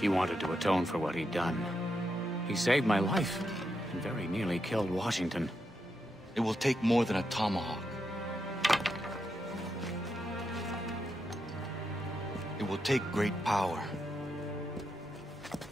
He wanted to atone for what he'd done. He saved my life, and very nearly killed Washington. It will take more than a tomahawk. It will take great power.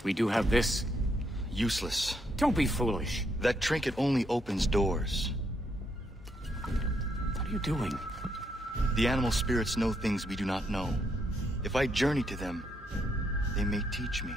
We do have this. Useless. Don't be foolish. That trinket only opens doors. What are you doing? The animal spirits know things we do not know. If I journey to them, they may teach me.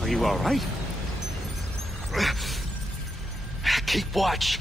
Are you all right? Keep watch.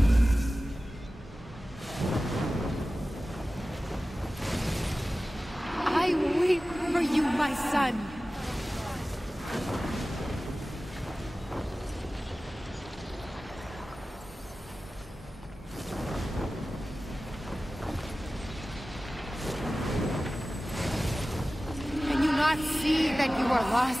You are lost?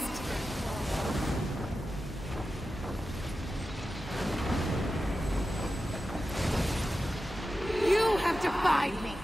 You have defied me.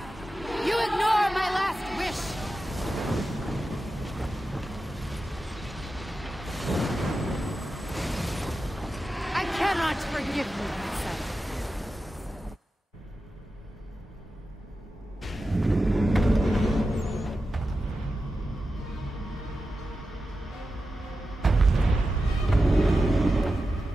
You ignore my last wish. I cannot forgive you, my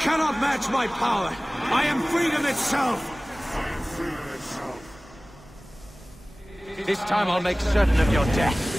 cannot match my power. I am freedom itself. This time I'll make certain of your death.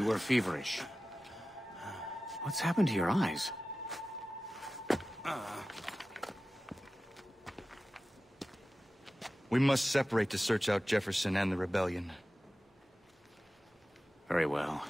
You were feverish. What's happened to your eyes? We must separate to search out Jefferson and the rebellion. Very well.